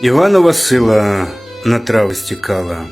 Іванова сила на трави стікала,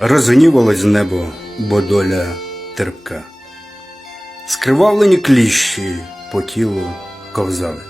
розгнівалось небо, бо доля терпка. Скривавлені кліщі по тілу ковзали,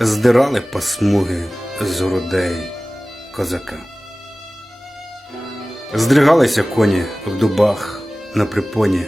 здирали пасмуги з грудей козака. Здригалися коні в дубах на припоні,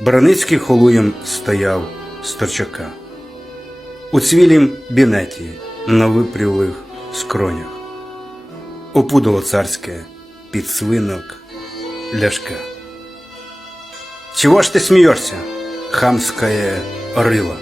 Браницький холуєм стояв з торчака. У цвілім бінеті на випрілих скронях, опудало царське під свинок ляшка. Чего ж ты смеешься, хамское рыло?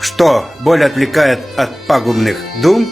Что, боль отвлекает от пагубных дум?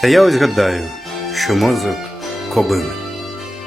Та я ось гадаю, що мозок кобили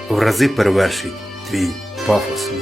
в рази перевершить твій пафосний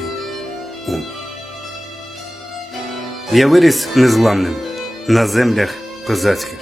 ум. Я виріс незламним на землях козацьких,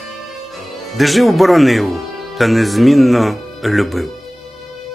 де жив боронив та незмінно любив,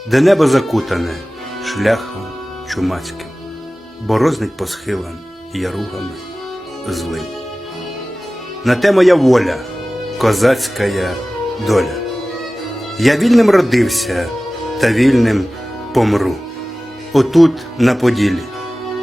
де небо закутане шляхом чумацьким, борознить по схилам яругами злим. На те моя воля, козацька доля. Я вільним родився та вільним помру. Отут на Поділі,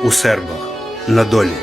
у сербах, на долі,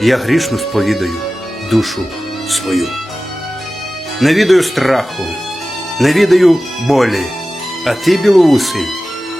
я грішно сповідаю душу свою. Не відаю страху, не відаю болі, а ти, білоусий,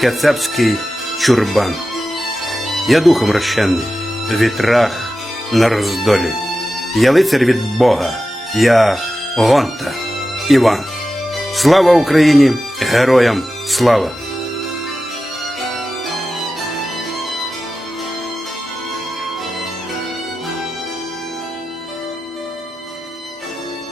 кацапський чурбан. Я духом розченний, вітрах на роздолі. Я лицар від Бога, я гонта, Іван. Слава Україні, героям слава!